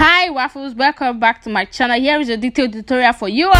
hi waffles. Welcome back to my channel. Here is a detailed tutorial for you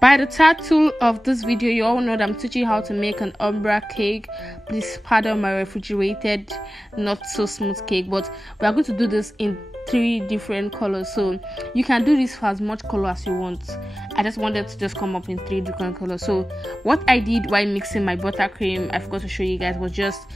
by the title of this video you all know that i'm teaching how to make an ombre cake. Please pardon my refrigerated not so smooth cake but we are going to do this in three different colors. So you can do this for as much color as you want. I just wanted to just come up in three different colors. So what i did while mixing my buttercream i forgot to show you guys was just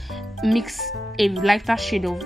mix a lighter shade of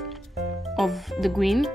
of the green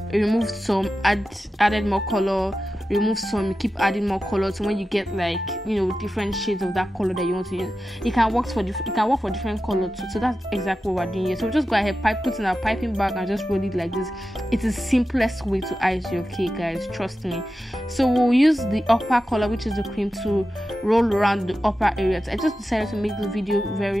removed some add added more color remove some keep adding more color so when you get like you know different shades of that color that you want to use. It can work for different it can work for different color too. So that's exactly what we're doing here. So just go ahead pipe put in our piping bag and just roll it like this. It is the simplest way to ice your cake guys. Trust me. So we'll use the upper color which is the cream to roll around the upper areas. I just decided to make the video very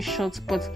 short but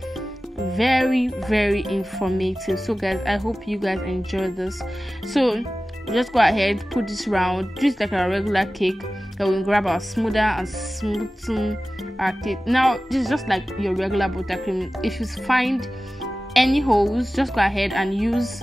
very very informative. So guys i hope you guys enjoy this. So just go ahead put this round just like a regular cake. Then we grab our smoother and smoothen our cake. Now this is just like your regular buttercream if you find any holes just go ahead and use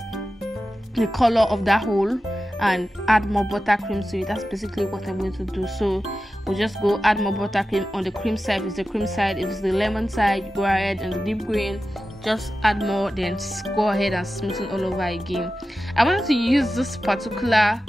the color of that hole and add more buttercream to it. That's basically what i'm going to do. So we'll just go add more buttercream on the cream side. If it's the cream side if it's the lemon side go ahead and the deep green. Just add more then go ahead and smoothen all over again. I wanted to use this particular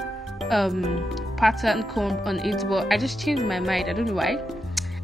um pattern comb on it but i just changed my mind. I don't know why.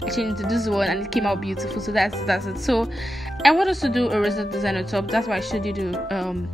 I changed to this one and it came out beautiful. So that's that's it. So I wanted to do a result design on top. That's why I showed you the um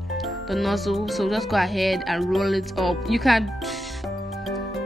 the nozzle so just go ahead and roll it up. You can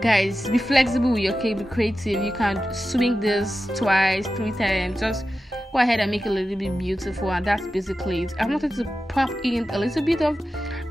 guys be flexible with your cake be creative. You can swing this twice three times. Just go ahead and make it a little bit beautiful and that's basically it. I wanted to pop in a little bit of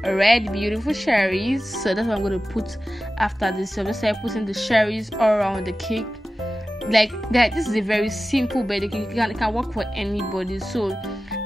red beautiful cherries. So that's what i'm going to put after this. So i'm just start putting the cherries all around the cake. Like that this is a very simple birthday cake you can, it can work for anybody. So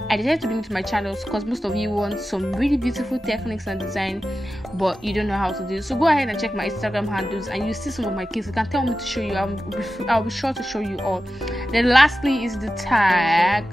I decided to bring it to my channel because most of you want some really beautiful techniques and design, but you don't know how to do it. So go ahead and check my Instagram handles, and you see some of my cakes. You can tell me to show you. I'll be, I'll be sure to show you all. Then lastly is the tag.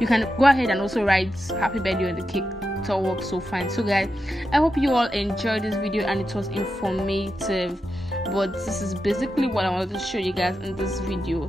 You can go ahead and also write happy birthday on the cake. It all works so fine. So guys, I hope you all enjoyed this video and it was informative. But this is basically what I wanted to show you guys in this video.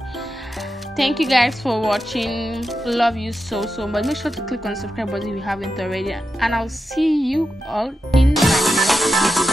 Thank you guys for watching. Love you so so much. Make sure to click on the subscribe button if you haven't already. And i'll see you all in my next video.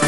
Bye